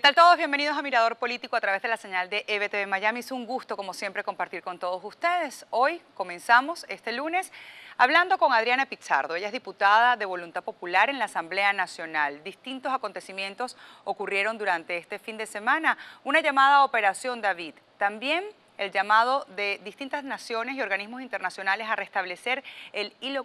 ¿Qué tal todos? Bienvenidos a Mirador Político a través de la señal de EBTV Miami. Es un gusto, como siempre, compartir con todos ustedes. Hoy comenzamos este lunes hablando con Adriana Pizardo. Ella es diputada de Voluntad Popular en la Asamblea Nacional. Distintos acontecimientos ocurrieron durante este fin de semana. Una llamada Operación David. También el llamado de distintas naciones y organismos internacionales a restablecer el hilo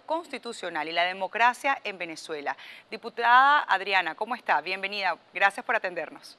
constitucional y la democracia en Venezuela. Diputada Adriana, ¿cómo está? Bienvenida. Gracias por atendernos.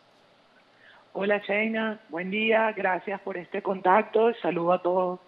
Hola, Sheina. Buen día. Gracias por este contacto. Saludo a todos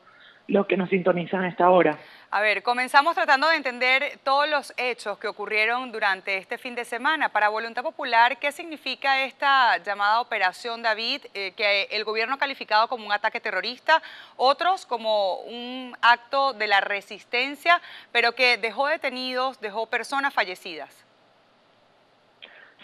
los que nos sintonizan a esta hora. A ver, comenzamos tratando de entender todos los hechos que ocurrieron durante este fin de semana. Para Voluntad Popular, ¿qué significa esta llamada Operación David, eh, que el gobierno ha calificado como un ataque terrorista, otros como un acto de la resistencia, pero que dejó detenidos, dejó personas fallecidas?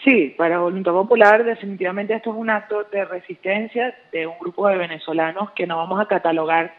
Sí, para Voluntad Popular definitivamente esto es un acto de resistencia de un grupo de venezolanos que no vamos a catalogar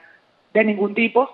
de ningún tipo,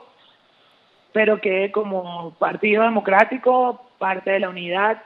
pero que como Partido Democrático, parte de la unidad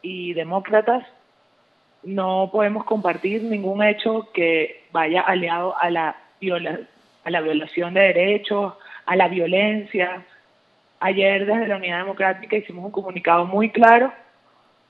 y demócratas, no podemos compartir ningún hecho que vaya aliado a la, a la violación de derechos, a la violencia. Ayer desde la Unidad Democrática hicimos un comunicado muy claro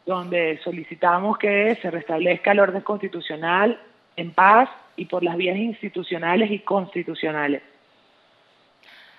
donde solicitamos que se restablezca el orden constitucional en paz y por las vías institucionales y constitucionales.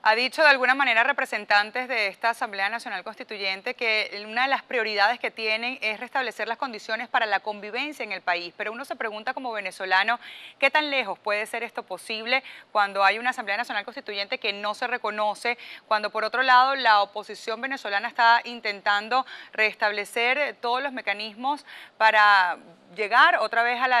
Ha dicho de alguna manera representantes de esta Asamblea Nacional Constituyente que una de las prioridades que tienen es restablecer las condiciones para la convivencia en el país, pero uno se pregunta como venezolano, ¿qué tan lejos puede ser esto posible cuando hay una Asamblea Nacional Constituyente que no se reconoce, cuando por otro lado la oposición venezolana está intentando restablecer todos los mecanismos para llegar otra vez a la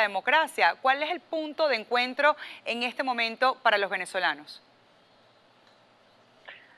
democracia? ¿Cuál es el punto de encuentro en este momento para los venezolanos?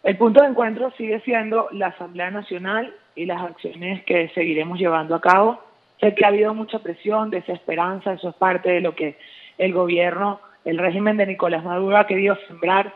El punto de encuentro sigue siendo la Asamblea Nacional y las acciones que seguiremos llevando a cabo. Sé que ha habido mucha presión, desesperanza, eso es parte de lo que el gobierno, el régimen de Nicolás Maduro ha querido sembrar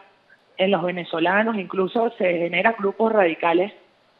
en los venezolanos, incluso se generan grupos radicales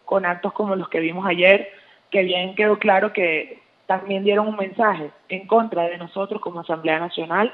con actos como los que vimos ayer, que bien quedó claro que también dieron un mensaje en contra de nosotros como Asamblea Nacional.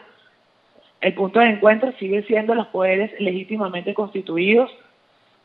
El punto de encuentro sigue siendo los poderes legítimamente constituidos,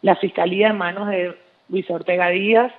la Fiscalía en manos de Luis Ortega Díaz,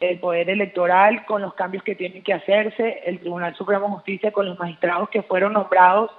el Poder Electoral con los cambios que tienen que hacerse, el Tribunal Supremo de Justicia con los magistrados que fueron nombrados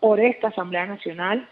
por esta Asamblea Nacional,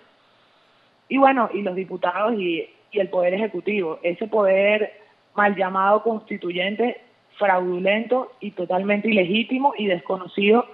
y bueno, y los diputados y, y el Poder Ejecutivo, ese poder mal llamado constituyente, fraudulento y totalmente ilegítimo y desconocido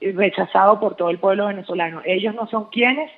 y rechazado por todo el pueblo venezolano. Ellos no son quienes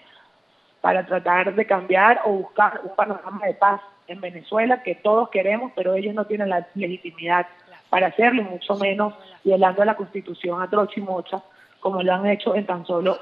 para tratar de cambiar o buscar un panorama de paz en Venezuela que todos queremos, pero ellos no tienen la legitimidad para hacerlo, mucho menos violando la constitución a y mocha, como lo han hecho en tan solo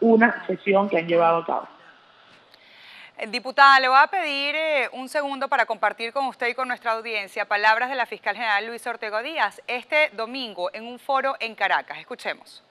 una sesión que han llevado a cabo. Eh, diputada, le voy a pedir eh, un segundo para compartir con usted y con nuestra audiencia palabras de la fiscal general Luis Ortega Díaz este domingo en un foro en Caracas. Escuchemos.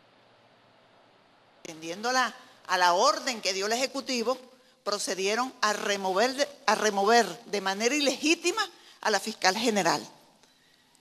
Entendiéndola a la orden que dio el Ejecutivo, procedieron a remover, a remover de manera ilegítima a la fiscal general.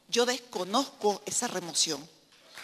Yo desconozco esa remoción.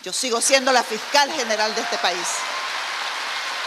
Yo sigo siendo la fiscal general de este país.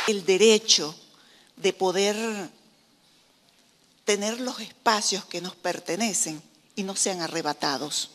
El derecho de poder tener los espacios que nos pertenecen y no sean arrebatados.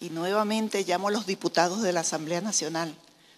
Y nuevamente llamo a los diputados de la Asamblea Nacional,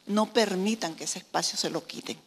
no permitan que ese espacio se lo quiten.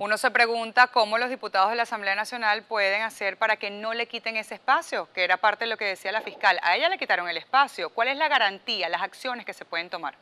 Uno se pregunta cómo los diputados de la Asamblea Nacional pueden hacer para que no le quiten ese espacio, que era parte de lo que decía la fiscal. A ella le quitaron el espacio. ¿Cuál es la garantía, las acciones que se pueden tomar?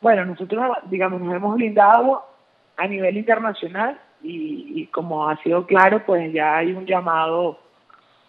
Bueno, nosotros, digamos, nos hemos blindado a nivel internacional y, como ha sido claro, pues ya hay un llamado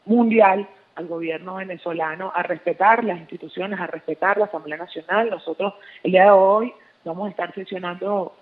mundial al gobierno venezolano a respetar las instituciones, a respetar la Asamblea Nacional. Nosotros el día de hoy vamos a estar sesionando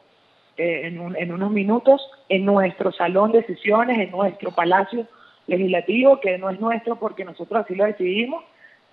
eh, en, en unos minutos en nuestro salón de sesiones, en nuestro palacio legislativo, que no es nuestro porque nosotros así lo decidimos,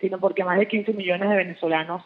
sino porque más de 15 millones de venezolanos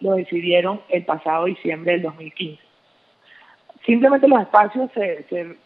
lo decidieron el pasado diciembre del 2015. Simplemente los espacios se, se,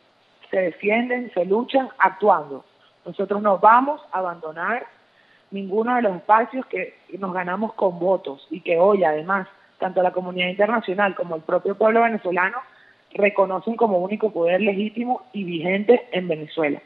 se defienden, se luchan actuando. Nosotros no vamos a abandonar ninguno de los espacios que nos ganamos con votos y que hoy además tanto la comunidad internacional como el propio pueblo venezolano reconocen como único poder legítimo y vigente en Venezuela.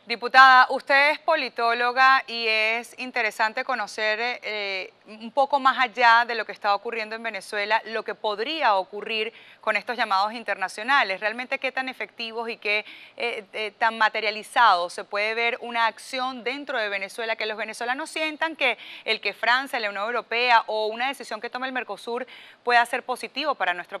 Diputada, usted es politóloga y es interesante conocer eh, un poco más allá de lo que está ocurriendo en Venezuela, lo que podría ocurrir con estos llamados internacionales. Realmente qué tan efectivos y qué eh, eh, tan materializados se puede ver una acción dentro de Venezuela, que los venezolanos sientan que el que Francia, la Unión Europea o una decisión que tome el Mercosur pueda ser positivo para nuestro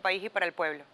país y para el pueblo.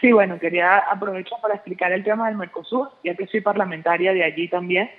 Sí, bueno, quería aprovechar para explicar el tema del Mercosur, ya que soy parlamentaria de allí también.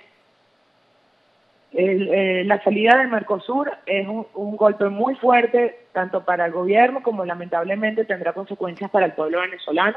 Eh, la salida del Mercosur es un, golpe muy fuerte, tanto para el gobierno como lamentablemente tendrá consecuencias para el pueblo venezolano,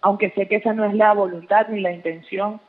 aunque sé que esa no es la voluntad ni la intención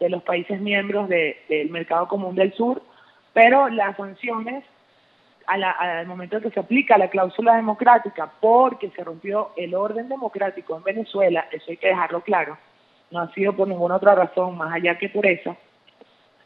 de los países miembros del Mercado Común del Sur, pero las sanciones al momento que se aplica la cláusula democrática porque se rompió el orden democrático en Venezuela, eso hay que dejarlo claro, no ha sido por ninguna otra razón más allá que por esa,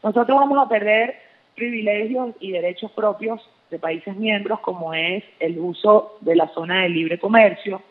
nosotros vamos a perder privilegios y derechos propios de países miembros como es el uso de la zona de libre comercio,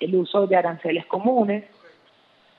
el uso de aranceles comunes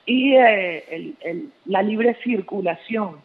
y eh, la libre circulación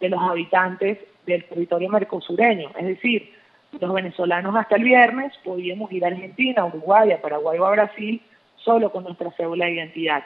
de los habitantes del territorio mercosureño, es decir, los venezolanos hasta el viernes podíamos ir a Argentina, Uruguay, a Paraguay o a Brasil solo con nuestra cédula de identidad.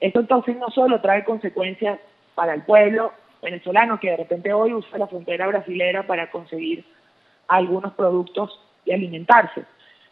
Esto entonces no solo trae consecuencias para el pueblo venezolano que de repente hoy usa la frontera brasilera para conseguir algunos productos y alimentarse,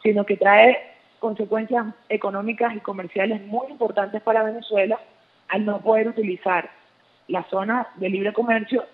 sino que trae consecuencias económicas y comerciales muy importantes para Venezuela al no poder utilizar la zona de libre comercio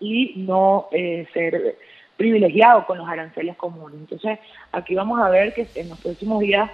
y no eh, ser privilegiado con los aranceles comunes. Entonces, aquí vamos a ver que en los próximos días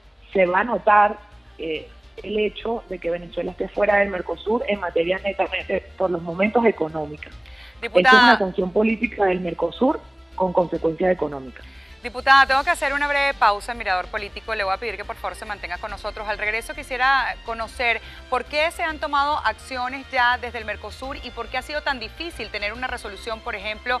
se va a notar eh, el hecho de que Venezuela esté fuera del Mercosur en materia netamente por los momentos económicos. Esta es una sanción política del Mercosur con consecuencias económicas. Diputada, tengo que hacer una breve pausa, mirador político. Le voy a pedir que por favor se mantenga con nosotros. Al regreso quisiera conocer por qué se han tomado acciones ya desde el Mercosur y por qué ha sido tan difícil tener una resolución, por ejemplo,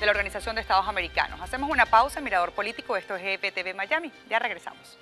de la Organización de Estados Americanos. Hacemos una pausa, mirador político. Esto es EPTV Miami. Ya regresamos.